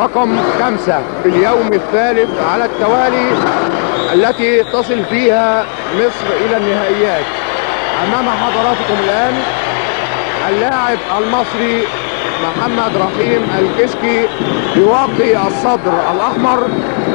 رقم خمسة في اليوم الثالث على التوالي التي تصل فيها مصر إلى النهائيات. أمام حضراتكم الآن اللاعب المصري محمد رحيم الكشكي بواقي الصدر الأحمر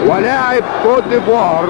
ولاعب كوت ديفوار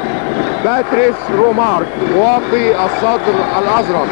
باتريس رومارك بواقي الصدر الأزرق.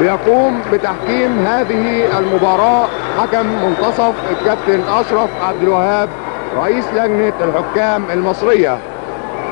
بيقوم بتحكيم هذه المباراة حكم منتصف الكابتن أشرف عبد الوهاب رئيس لجنة الحكام المصرية.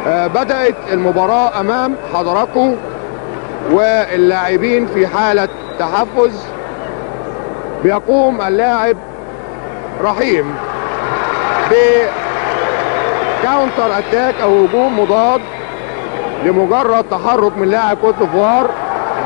آه، بدأت المباراة أمام حضراتكم واللاعبين في حالة تحفز. بيقوم اللاعب رحيم ب counter attack أو هجوم مضاد لمجرد تحرك من لاعب كوت ديفوار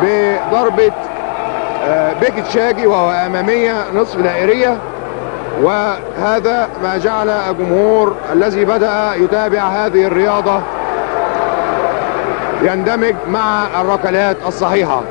بضربة آه، bit chagi وهو أمامية نصف دائرية. وهذا ما جعل الجمهور الذي بدأ يتابع هذه الرياضة يندمج مع الركلات الصحيحة.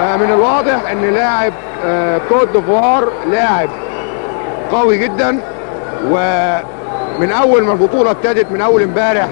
آه، من الواضح إن لاعب آه، كوت ديفوار لاعب قوي جدا ومن أول ما البطولة ابتدت من أول امبارح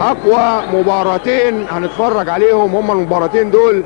أقوى مباراتين هنتفرج عليهم هما المباراتين دول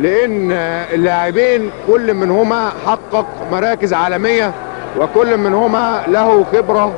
لأن اللاعبين كل منهما حقق مراكز عالمية وكل منهما له خبرة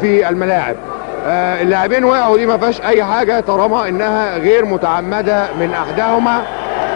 في الملاعب. آه، اللاعبين وقعوا دي ما فيهاش اي حاجة طالما انها غير متعمدة من احداهما.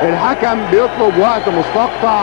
الحكم بيطلب وقت مستقطع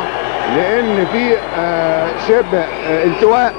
لأن في آه، شبه آه، التواء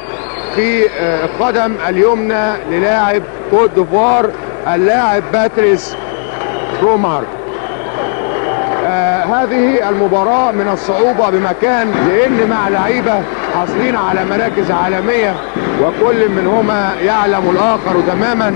في القدم اليمنى للاعب كوت ديفوار اللاعب باتريس رومار هذه المباراة من الصعوبة بمكان لأن مع لعيبة حاصلين على مراكز عالمية وكل منهما يعلم الآخر تماما.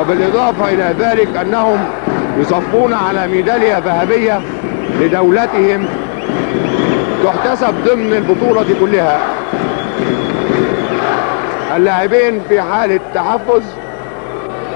وبالإضافة إلى ذلك أنهم يصفوا على ميدالية ذهبية لدولتهم تحتسب ضمن البطولة كلها. اللاعبين في حالة تحفز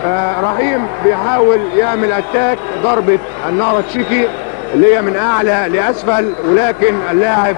آه رحيم بيحاول يعمل اتاك ضربة النار تشيكي. اللي هي من أعلى لأسفل ولكن اللاعب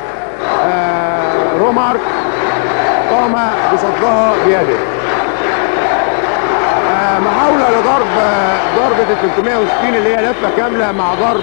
آه رومارك قام بصدها بيده. محاولة لضرب ضربة ال 360 اللي هي لفة كاملة مع ضرب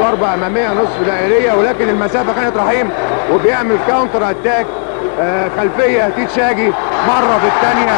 ضربة أمامية نصف دائرية ولكن المسافة كانت رحيم وبيعمل counter attack آه خلفية dwi chagi مرة في الثانية.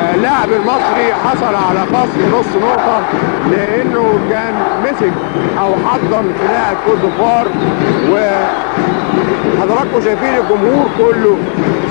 آه لاعب المصري حصل على نص نقطة لأنه كان مسك أو حضن لاعب كوت ديفوار. وحضراتكم شايفين الجمهور كله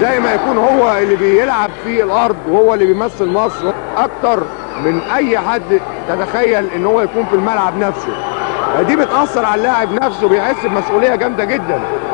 زي ما يكون هو اللي بيلعب في الأرض وهو اللي بيمثل مصر أكتر من أي حد تتخيل إن هو يكون في الملعب نفسه. دي بتأثر على اللاعب نفسه بيحس بمسؤولية جامدة جدا. آه،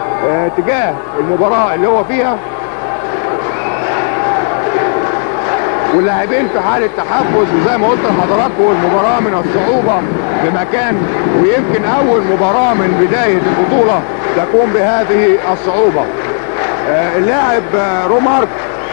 تجاه المباراة اللي هو فيها. واللاعبين في حالة تحفز وزي ما قلت لحضراتكم المباراة من الصعوبة بمكان ويمكن أول مباراة من بداية البطولة تكون بهذه الصعوبة. آه، اللاعب آه، رومارك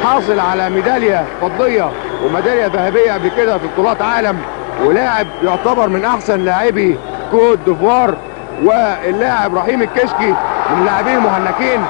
حاصل على ميدالية فضية وميدالية ذهبية قبل كده في بطولات عالم. ولاعب يعتبر من أحسن لاعبي كوت ديفوار واللاعب رحيم الكشكي من اللاعبين المهنكين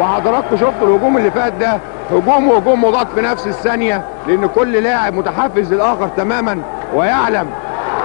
وحضراتكم شفتوا الهجوم اللي فات ده؟ هجوم وهجوم مضاد في نفس الثانية لأن كل لاعب متحفز للآخر تماما ويعلم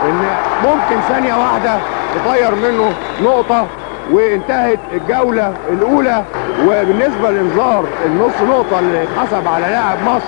إن ممكن ثانية واحدة تطير منه نقطة وانتهت الجولة الأولى. وبالنسبة لإنذار النص نقطة اللي اتحسب على لاعب مصر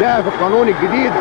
ده في القانون الجديد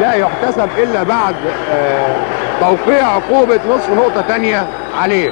لا يحتسب إلا بعد آه، توقيع عقوبة نصف نقطة تانية عليه.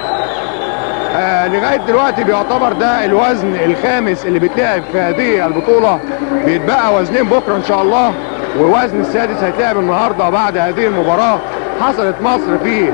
آه لغاية دلوقتي بيعتبر ده الوزن الخامس اللي بيتلعب في هذه البطولة. بيتبقى وزنين بكرة إن شاء الله ووزن السادس هيتلعب النهارده بعد هذه المباراة. حصلت مصر في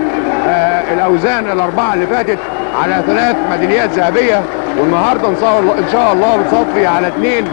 آه الأوزان الأربعة اللي فاتت على ثلاث ميداليات ذهبية. والنهاردة إن شاء الله إن شاء الله بتصفي على اثنين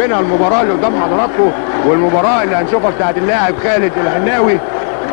منها المباراة اللي قدام حضراتكم والمباراة اللي هنشوفها بتاعت اللاعب خالد الحناوي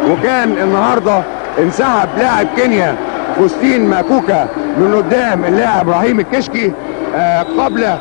وكان النهارده انسحب لاعب كينيا. فوستين ماكوكا من قدام اللاعب رحيم الكشكي آه، قبل آه،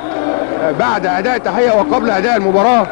بعد أداء التحيه وقبل أداء المباراة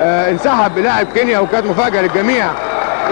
آه، انسحب لاعب كينيا وكانت مفاجأة للجميع.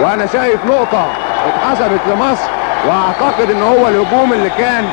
وأنا شايف نقطة اتحسبت لمصر وأعتقد إن هو الهجوم اللي كان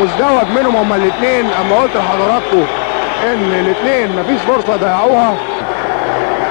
مزدوج منهم هما الاثنين أما قلت لحضراتكم إن الاثنين مفيش فرصة ضيعوها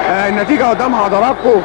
النتيجة قدام حضراتكم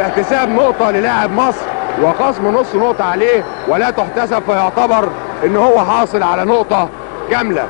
احتساب نقطة للاعب مصر. وخصم نص نقطة عليه ولا تحتسب فيعتبر إن هو حاصل على نقطة كاملة.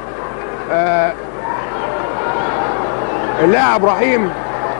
آه، اللاعب رحيم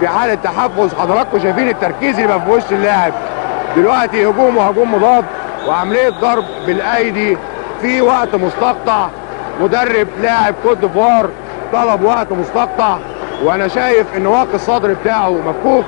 في حالة تحفظ حضراتكم شايفين التركيز اللي في وش اللاعب. دلوقتي هجوم وهجوم مضاد وعملية ضرب بالأيدي في وقت مستقطع. مدرب لاعب كوت ديفوار طلب وقت مستقطع. وأنا شايف إن واقي الصدر بتاعه مفكوك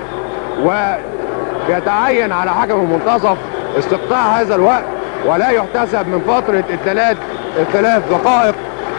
وبيتعين على حكم المنتصف. استقطاع هذا الوقت ولا يحتسب من فترة الثلاث الثلاث دقائق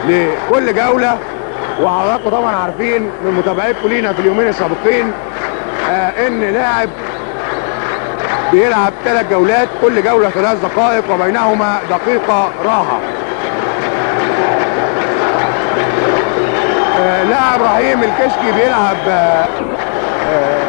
لكل جولة. وحضراتكم طبعا عارفين من متابعتكم لينا في اليومين السابقين آه إن لاعب بيلعب ثلاث جولات كل جولة ثلاث دقائق وبينهما دقيقة راحة. آه لاعب رحيم الكشكي بيلعب آه آه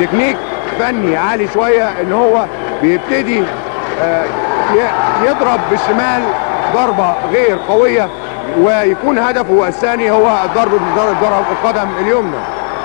تكنيك فني عالي شوية إن هو بيبتدي آه يضرب بالشمال ضربة غير قوية ويكون هدفه الثاني هو الضرب بضرب ضرب القدم اليمنى.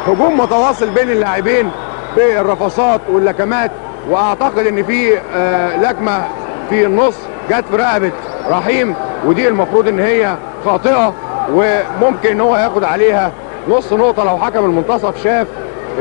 هجوم متواصل بين اللاعبين بالرفصات واللكمات وأعتقد إن في آه، لكمة في النص. جت في رقبه رحيم ودي المفروض إن هي خاطئة وممكن ان هو ياخد عليها نص نقطة لو حكم المنتصف شاف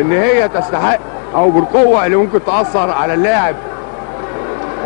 إن هي تستحق أو بالقوة اللي ممكن تأثر على اللاعب.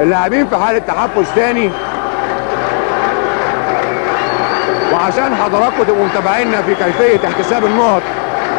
اللاعبين في حالة تحفز ثاني وعشان حضراتكم تبقوا متابعينا في كيفية احتساب النقط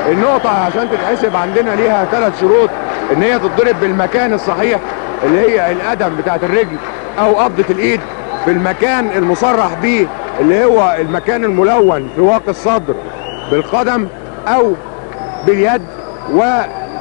النقطة عشان تتحسب عندنا ليها ثلاث شروط إن هي تتضرب بالمكان الصحيح اللي هي القدم بتاعت الرجل أو قبضة الإيد في المكان المصرح بيه اللي هو المكان الملون في واقي الصدر بالقدم أو باليد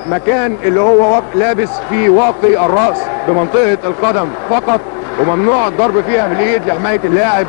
ومكان اللي هو لابس فيه واقي الرأس بمنطقة القدم فقط وممنوع الضرب فيها بالايد لحماية اللاعب.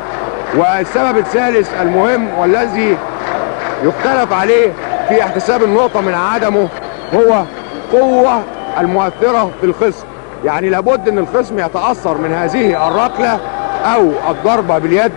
والسبب الثالث المهم والذي يختلف عليه في احتساب النقطة من عدمه هو قوة المؤثرة في الخصم. يعني لابد إن الخصم يتأثر من هذه الركلة أو الضربة باليد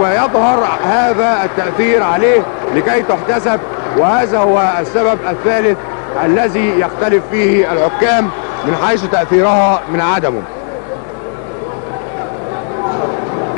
ويظهر هذا التأثير عليه لكي تحتسب. وهذا هو السبب الثالث الذي يختلف فيه الحكام من حيث تأثيرها من عدمه.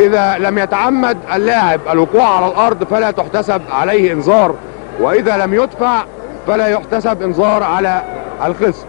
إذا لم يتعمد اللاعب الوقوع على الأرض فلا تحتسب عليه إنذار وإذا لم يدفع فلا يحتسب إنذار على الخصم.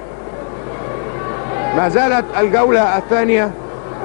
ما زالت الجولة الثانية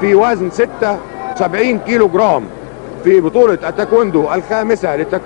في وزن 76 كيلو جرام في بطولة التايكوندو الخامسة للتك...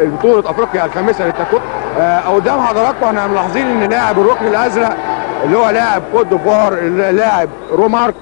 لبطولة أفريقيا الخامسة للتايكوندو. آه، قدام حضراتكم إحنا ملاحظين ان لاعب الركن الازرق اللي هو لاعب كوت ديفوار اللاعب رومارك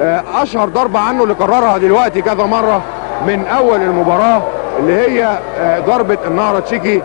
آه، اشهر ضربة عنه اللي كررها دلوقتي كذا مرة من اول المباراة اللي هي آه، ضربة naeryeo chigi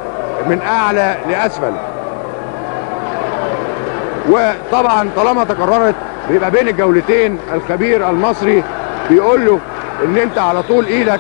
من اعلى لاسفل. وطبعا طالما تكررت بيبقى بين الجولتين الخبير المصري بيقول له ان انت على طول إيدك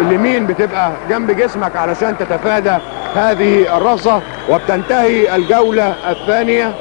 اليمين بتبقى جنب جسمك علشان تتفادى هذه الرصة وبتنتهي الجولة الثانية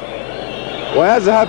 ويذهب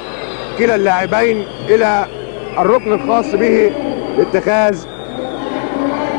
كلا اللاعبين إلى الركن الخاص به لاتخاذ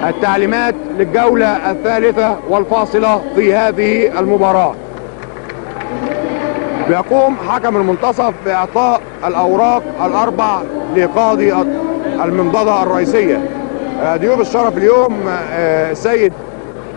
التعليمات للجولة الثالثة والفاصلة في هذه المباراة. بيقوم حكم المنتصف بإعطاء الأوراق الأربع لقاضي المنضدة الرئيسية. آه، ضيوف الشرف اليوم آه، السيد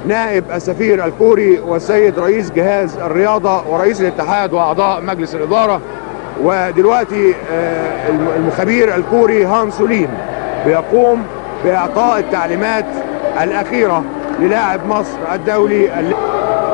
نائب السفير الكوري والسيد رئيس جهاز الرياضة ورئيس الاتحاد وأعضاء مجلس الإدارة ودلوقتي آه، الم- المخبير الكوري هان سولين بيقوم بإعطاء التعليمات الأخيرة للاعب مصر الدولي اللي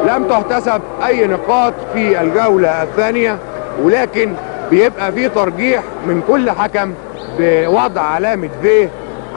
لم تحتسب أي نقاط في الجولة الثانية ولكن بيبقى في ترجيح من كل حكم بوضع علامة في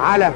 على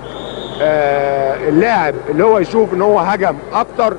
اللاعب اللي هو يشوف إن هو هجم أكتر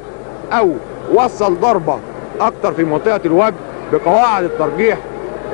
أو وصل ضربة أكتر في منطقة الوجه بقواعد الترجيح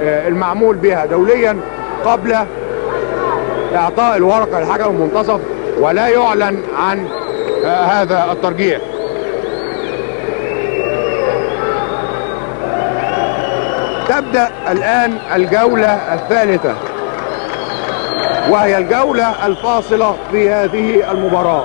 آه، المعمول بها دوليا قبل إعطاء الورقة للحكم المنتصف ولا يعلن عن آه، هذا الترجيح. تبدأ الآن الجولة الثالثة. وهي الجولة الفاصلة في هذه المباراة.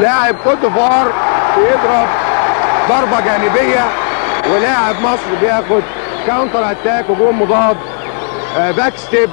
لاعب كوت ديفوار بيضرب ضربة جانبية ولاعب مصر بياخد counter attack هجوم مضاد آه، back step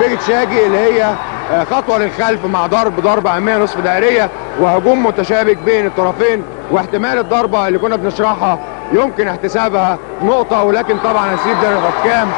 bit chagi اللي هي آه، خطوة للخلف مع ضرب ضربة اماميه نصف دائرية وهجوم متشابك بين الطرفين واحتمال الضربة اللي كنا بنشرحها يمكن احتسابها نقطة ولكن طبعا هسيب ده للحكام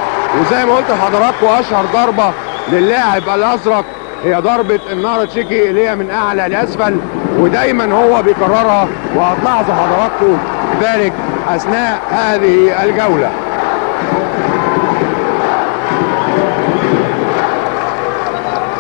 وزي ما قلت لحضراتكم أشهر ضربة للاعب الأزرق هي ضربة ال naeryeo chigi اللي هي من أعلى لاسفل ودايما هو بيكررها. وهتلاحظوا حضراتكم ذلك أثناء هذه الجولة.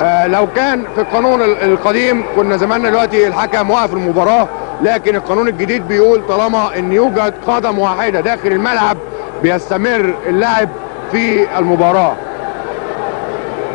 آه، لو كان في القانون ال- القديم كنا زماننا دلوقتي الحكم وقف المباراة. لكن القانون الجديد بيقول طالما إن يوجد قدم واحدة داخل الملعب بيستمر اللاعب في المباراة.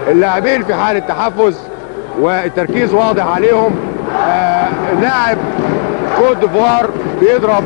اللاعبين في حالة تحفز والتركيز واضح عليهم آه، اللاعب كوت ديفوار بيضرب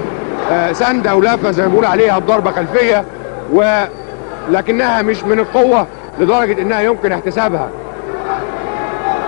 آه، سنده ولفه زي ما بيقول عليها بضربة خلفية ولكنها مش من القوة لدرجة إنها يمكن احتسابها.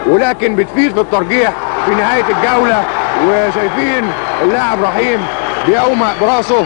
ولكن بتفيد في الترجيح في نهاية الجولة وشايفين اللاعب رحيم بيومأ براسه.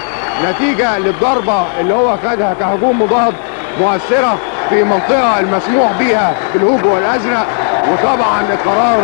نتيجة للضربة اللي هو خدها كهجوم مضاد مؤثرة في منطقة المسموح بيها في الهوجو الأزرق. وطبعا القرار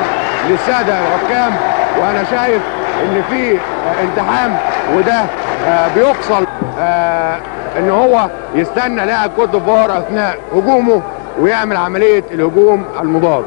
للسادة الحكام. وأنا شايف إن في التحام وده آه، بيقصل آه، إن هو يستنى لاعب كوت ديفوار أثناء هجومه ويعمل عملية الهجوم المضاد.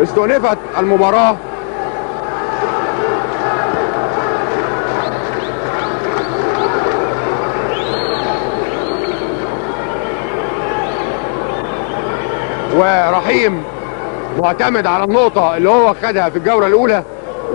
استؤنفت المباراة. ورحيم معتمد على النقطة اللي هو خدها في الجولة الأولى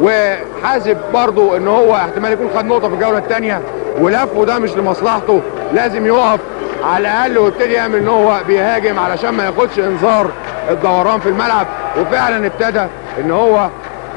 وحاسب برضو إن هو احتمال يكون خد نقطة في الجولة الثانية ولفه ده مش لمصلحته لازم يقف على الأقل ويبتدي يعمل إن هو بيهاجم علشان ما ياخدش انذار الدوران في الملعب. وفعلا ابتدى إن هو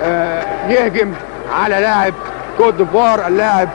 آه، يهجم على لاعب كوت ديفوار اللاعب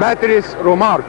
باتريس رومارك.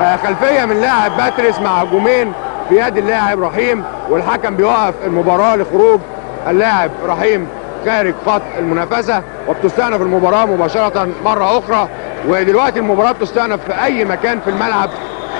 آه، خلفية من لاعب باتريس مع هجومين في يد اللاعب رحيم والحكم بيوقف المباراة لخروج اللاعب رحيم خارج خط المنافسة وبتستأنف المباراة مباشرة مرة أخرى. ودلوقتي المباراة بتستأنف في أي مكان في الملعب.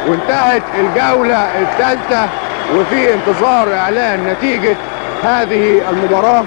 وانتهت الجولة الثالثة وفي انتظار إعلان نتيجة هذه المباراة.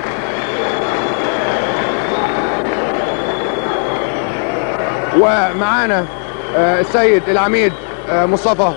ومعانا آه، السيد العميد آه، مصطفى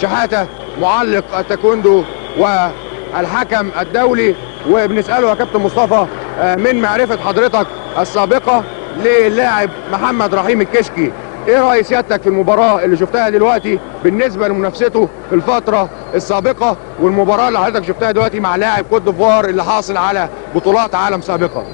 شحاتة معلق التايكوندو والحكم الدولي. وبنسأله يا كابتن مصطفى آه، من معرفة حضرتك السابقة للاعب محمد رحيم الكشكي. إيه رأي سيادتك في المباراة اللي شفتها دلوقتي بالنسبة لمنافسته في الفترة السابقة والمباراة اللي حضرتك شفتها دلوقتي مع لاعب كوت ديفوار اللي حاصل على بطولات عالم سابقة؟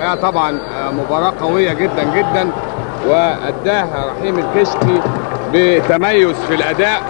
هي طبعا آه، مباراة قوية جدا جدا وأداها رحيم الكشكي بتميز في الأداء.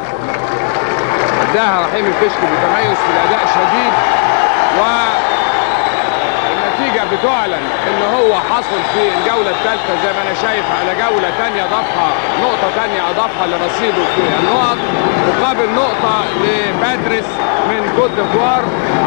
أداها رحيم الكشكي بتميز في الأداء شديد والنتيجة بتعلن هو حصل في الجولة الثالثة زي ما أنا شايف على جولة ثانية ضافها نقطة ثانية أضافها لرصيده في النقط مقابل نقطة لباتريس من كوت ديفوار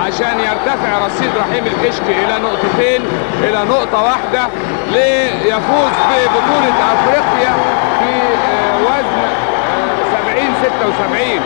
عشان يرتفع رصيد رحيم الكشكي إلى نقطتين إلى نقطة واحدة ليفوز ببطولة أفريقيا في آه، وزن آه، 70 76